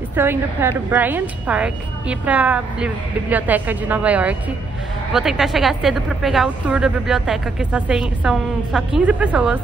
Estou indo para o Bryant Park e para a biblioteca de Nova York. Vou tentar chegar cedo para pegar o tour da biblioteca, que só sem, são só 15 pessoas.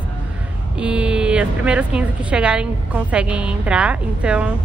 E os primeiros 15 que chegarem conseguem entrar. Então,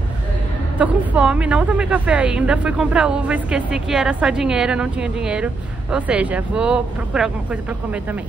tô com fome, não tomei café ainda. Fui comprar uva, esqueci que era só dinheiro, não tinha dinheiro. Ou seja, vou procurar alguma coisa para comer também.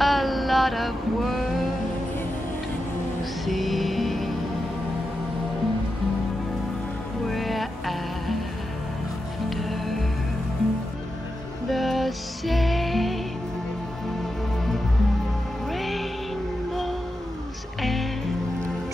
a lot of world to see.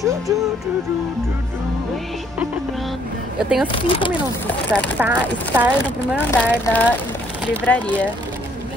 Eu tenho 5 minutos para tá, estar no primeiro andar da livraria.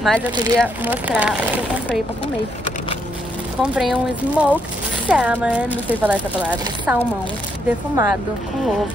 Mas eu queria mostrar o que eu comprei para comer. Comprei um smoked salmon, não sei falar essa palavra, salmão defumado com ovo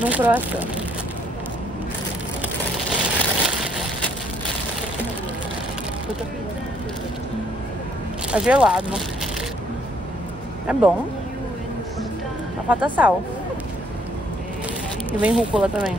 num croissant. É gelado. É bom. Só falta sal. E vem rúcula também.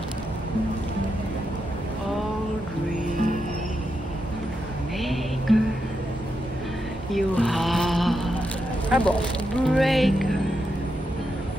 you É bom. heartbreaker,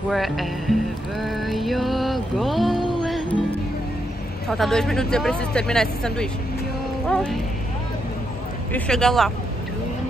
wherever you're going, Falta dois minutos e eu preciso terminar esse sanduíche. your E chegar lá.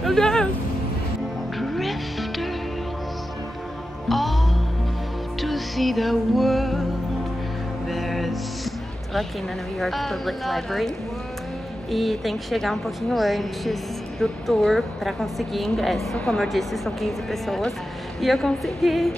Meu Deus! drifters see the world. There's Tô aqui na New York Public Library. E tem que chegar um pouquinho antes do tour pra conseguir ingresso. Como eu disse, são 15 pessoas. E eu consegui.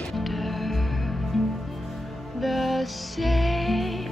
the same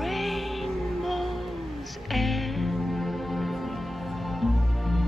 rainbows and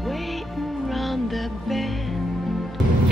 waiting round the bend.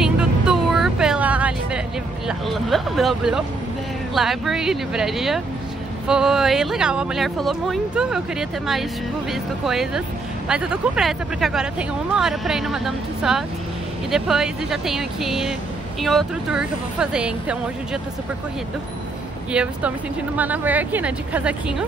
Fim tour pela Library, livraria. Foi legal, a mulher falou muito. Eu queria ter mais, tipo, visto coisas. Mas eu tô com pressa, porque agora eu tenho uma hora pra ir no Madame Tussauds. E depois eu já tenho ir em outro tour que eu vou fazer. Então hoje o dia tá super corrido. E eu estou me sentindo uma Nova Yorkina de casaquinho,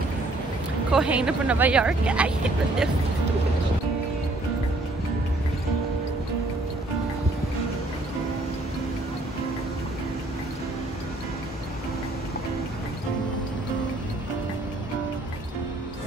correndo por Nova York. Ai, meu Deus.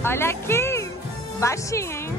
Olha aqui! Baixinho, hein?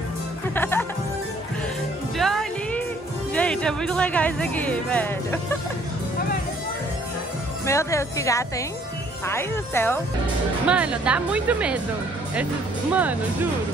Johnny! Gente, é muito legal isso aqui, velho. Meu Deus, que gato, hein? Ai do céu. Mano, dá muito medo. Mano, juro.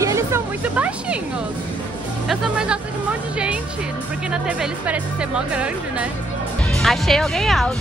E eles são muito baixinhos. Eu sou mais alta que um monte de gente. Porque na TV eles parecem ser mó grande, né? Achei alguém alto.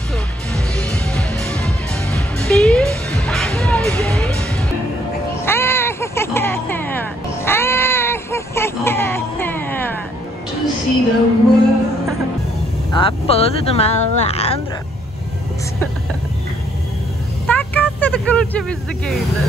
World. A pose do malandro. tá caceta que eu não tinha visto isso aqui ainda.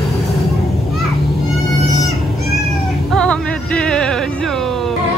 Oh, meu Deus. Ju.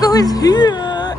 Look who's here.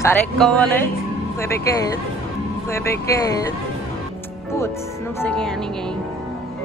Carecole. Sei bem que é. Sei bem que é. Putz, não sei quem é ninguém.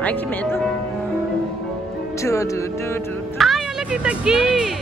Ai, que medo. Tu, tu, tu, tu. Ai, olha quem tá aqui.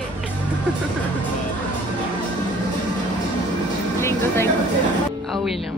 Lindo? Ó, o William.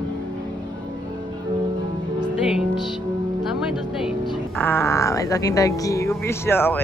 Os dentes. Tamanho dos dentes. Ah, mas olha quem tá aqui. O bichão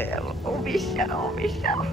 mesmo. O bichão, o bichão.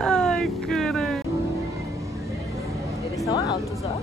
Ai, caralho. Eles são altos, ó.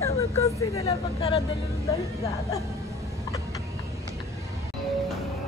Eu não consigo olhar pra cara dele e não dar risada.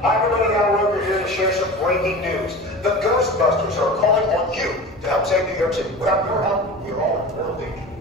Hi, everybody. Al Roker here to share some breaking news. The Ghostbusters are calling on you to help save New York City. Without your help, we're all in mortal danger.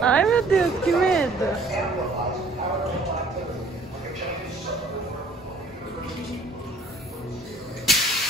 Ai, meu Deus, que medo.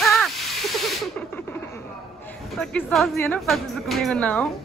Ah! Tô aqui sozinha, não faça isso comigo, não.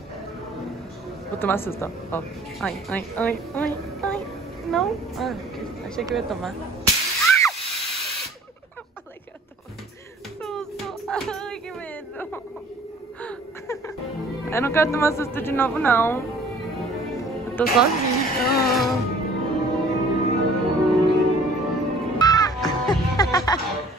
Vou tomar susto, ó. Ai, ai, ai, ai, ai. Não. Ai, achei que eu ia tomar. Eu não quero tomar susto de novo, não. Eu tô sozinha.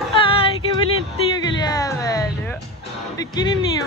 Ai, que bonitinho que ele é, velho. Pequenininho.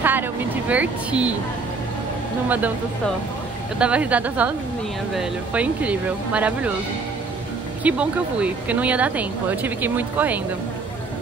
Cara, eu me diverti numa dança só. Eu tava risada sozinha, velho. Foi incrível, maravilhoso. Que bom que eu fui, porque não ia dar tempo. Eu tive que ir muito correndo.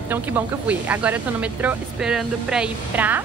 Então que bom que eu fui. Agora eu tô no metrô esperando pra ir pra